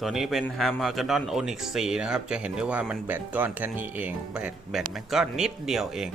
ตัวนี้เป็น h a m a g a d o n Onyx 4นะครับ จะเห็นได้ว่ามันแบตก้อนแค่นี้เอง แบตแบตมันก้อนนิดเดียวเอง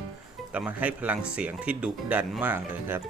แต่มันให้พลังเสียงที่ดุดันมากเลยครับ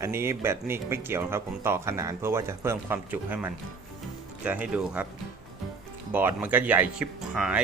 อันนี้แบตนี่ไม่เกี่ยวครับ ผมต่อขนานเพื่อว่าจะเพิ่มความจุให้มัน จะให้ดูครับ บอร์ดมันก็ใหญ่ชิบหาย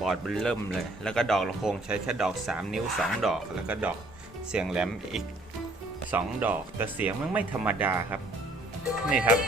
บอร์ดมันเริ่มเลย แล้วก็ดอกลำโพงใช้แค่ดอก 3 นิ้ว 2 ดอก แล้วก็ดอกเสียงแหลมอีก 2 ดอก แต่เสียงมันไม่ธรรมดาครับ นี่ครับ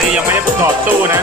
นี่ยังไม่ได้ประกอบตู้นะ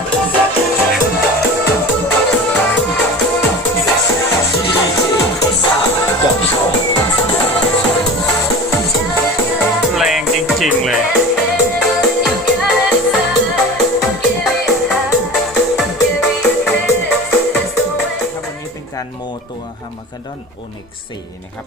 ตัว h a m a g a d o n Onyx 4 นะครับ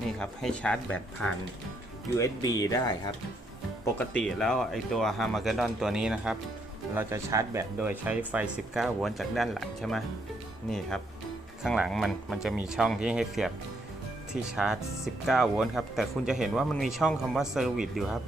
นี่ครับ ให้ชาร์จแบตผ่าน USB ได้ครับ ปกติแล้วไอตัว h a m a g a d o n ตัวนี้นะครับ เราจะชาร์จแบตโดยใช้ไฟ 19 โวลต์จากด้านหลังใช่ไหมนี่ครับ ข้างหลังมันมันจะมีช่องที่ให้เสียบที่ชาร์จ 19 โวลต์ครับ แต่คุณจะเห็นว่ามันมีช่องคำว่า Service อยู่ครับ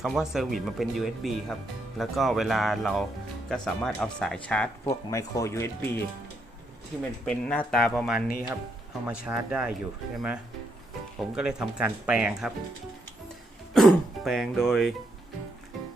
คำว่า Service มันเป็น USB ครับ แล้วก็เวลาเราก็สามารถเอาสายชาร์จ พวก Micro USB ที่มันเป็นหน้าตาประมาณนี้ครับ เอามาชาร์จได้อยู่ใช่ไหมผมก็เลยทำการแปลงครับ แปลงโดย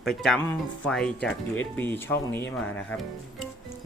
ไปจ้ำไฟจาก USB ช่องนี้มานะครับ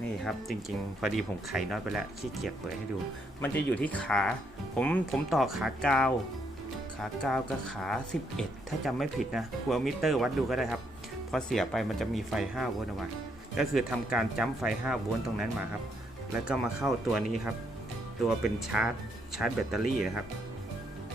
นี่ครับจริงๆ พอดีผมไขน็อตไปแล้วขี้เกียจเปิดให้ดู มันจะอยู่ที่ขา ผมผมต่อขากาวขากาวกับขา 11 ถ้าจำไม่ผิดนะหัวมิเตอร์วัดดูก็ได้ครับ พอเสียไปมันจะมีไฟ 5 โวลต์ออกมา ก็คือทำการจ้ำไฟ 5 โวลต์ตรงนั้นมาครับ แล้วก็มาเข้าตัวนี้ครับ ตัวเป็นชาร์จชาร์จแบตเตอรี่นะครับ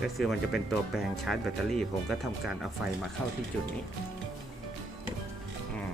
ก็คือมันจะเป็นตัวแปลงชาร์จแบตเตอรี่ ผมก็ทำการเอาไฟมาเข้าที่จุดนี้อืม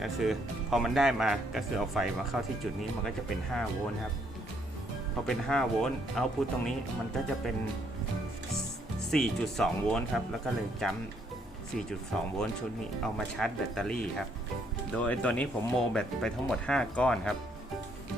ก็คือพอมันได้มาก็คือเอาไฟมาเข้าที่จุดนี้มันก็จะเป็น 5 โวลต์ครับ พอเป็น 5 โวลต์เอาพุตตรงนี้มันก็จะเป็น 4.2 โวลต์ครับ แล้วก็เลยจัมป์4.2 โวลต์ชุดนี้เอามาชาร์จแบตเตอรี่ครับ โดยตัวนี้ผมโมแบตไปทั้งหมด 5 ก้อนครับ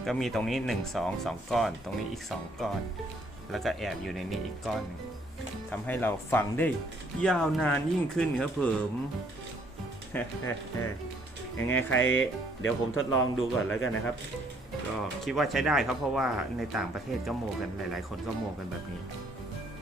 ก็มีตรงนี้ 1 2 2 ก้อน ตรงนี้อีก 2 ก้อน แล้วก็แอบอยู่ในนี้อีกก้อนหนึ่งทำให้เราฟังได้ยาวนานยิ่งขึ้นครับผมยังไงใคร เดี๋ยวผมทดลองดูก่อนแล้วกันนะครับ ก็คิดว่าใช้ได้ครับเพราะว่าในต่างประเทศก็โมกันหลาย ๆ คนก็โมกันแบบนี้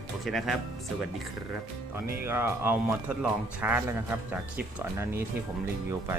โอเคนะครับ สวัสดีครับ ตอนนี้ก็เอามาทดลองชาร์จแล้วนะครับ จากคลิปก่อนหน้านี้ที่ผมรีวิวไป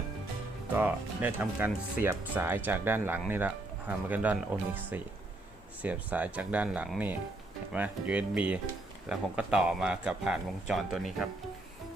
ก็ได้ทำการเสียบสายจากด้านหลังนี่ละ h a m a g a d o n Onyx 4เสียบสายจากด้านหลังนี่เห็นไหม USB แล้วผมก็ต่อมากับผ่านวงจรตัวนี้ครับ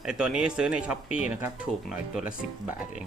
ไอตัวนี้ซื้อใน s h อ p e e นะครับ ถูกหน่อยตัวละ 10 บาทเอง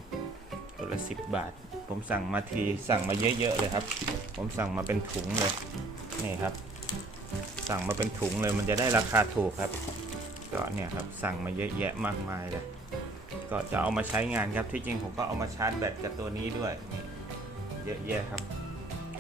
ตัวละ 10 บาท ผมสั่งมาทีสั่งมาเยอะๆเลยครับ ผมสั่งมาเป็นถุงเลยนี่ครับ สั่งมาเป็นถุงเลยมันจะได้ราคาถูกครับ ก็เนี่ยครับสั่งมาเยอะแยะมากมายเลยก็จะเอามาใช้งานครับที่จริงผมก็เอามาชาร์จแบตกับตัวนี้ด้วยเยอะแยะครับ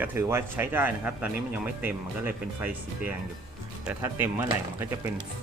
ก็ถือว่าใช้ได้นะครับ ตอนนี้มันยังไม่เต็มมันก็เลยเป็นไฟสีแดงอยู่ แต่ถ้าเต็มเมื่อไหร่มันก็จะเป็นไฟ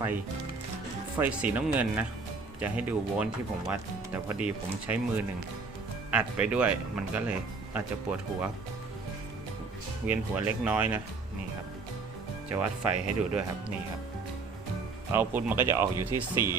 ไฟสีน้ำเงินนะ จะให้ดูโวลต์ที่ผมวัด แต่พอดีผมใช้มือหนึ่งอัดไปด้วย มันก็เลยอาจจะปวดหัว เวียนหัวเล็กน้อยนะนี่ครับ จะวัดไฟให้ดูด้วยครับนี่ครับเอาพุทมันก็จะออกอยู่ที่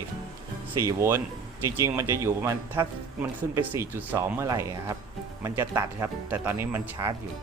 4 4 โวลต์จริง ๆ มันจะอยู่ประมาณถ้ามันขึ้นไป 4.2 เมื่อไหร่ครับ มันจะตัดครับ แต่ตอนนี้มันชาร์จอยู่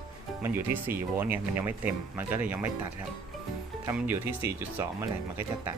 มันอยู่ที่4โวลต์เนี่ยมันยังไม่เต็ม มันก็เลยยังไม่ตัดครับ ถ้ามันอยู่ที่ 4.2เมื่อไหร่มันก็จะตัด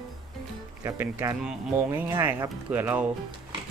ก็เป็นการโมงง่าย ๆ ครับ เผื่อเรา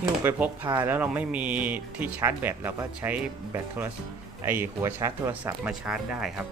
หิ้วไปพกพาแล้วเราไม่มีที่ชาร์จแบตเราก็ใช้แบตโทรศัพท์ไอหัวชาร์จโทรศัพท์มาชาร์จได้ครับ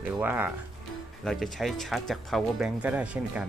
หรือว่าเราจะใช้ชาร์จจาก power bank ก็ได้เช่นกัน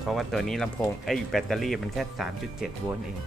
เพราะว่าตัวนี้ลำโพงไอแบตเตอรี่มันแค่ 3.7 โวลต์เอง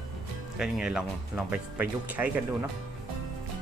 ก็ยังไงลองลองไปประยุกต์ใช้กันดูเนาะ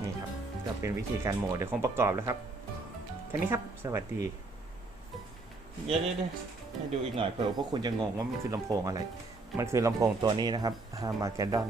นี่ครับ ก็เป็นวิธีการโหมดเดี๋ยวคงประกอบแล้วครับแค่นี้ครับ สวัสดีเดี๋ยวเดี๋ยวให้ดูอีกหน่อยเผื่อพวกคุณจะงงว่ามันคือลำโพงอะไร มันคือลำโพงตัวนี้นะครับ h a m a g a d o n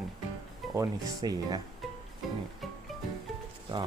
Onyx 4 นะนี่ก็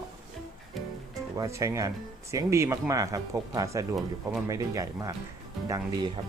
ถือว่าใช้งานเสียงดีมาก ๆ ครับ พกพาสะดวกอยู่เพราะมันไม่ได้ใหญ่มากดังดีครับ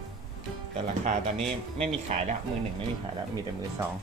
แต่ราคาตอนนี้ไม่มีขายแล้ว มือหนึ่งไม่มีขายแล้ว มีแต่มือสอง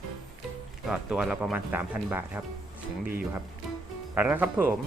ก็ตัวละประมาณ 3,000 บาทครับ เสียงดีอยู่ครับ ไปแล้วครับผม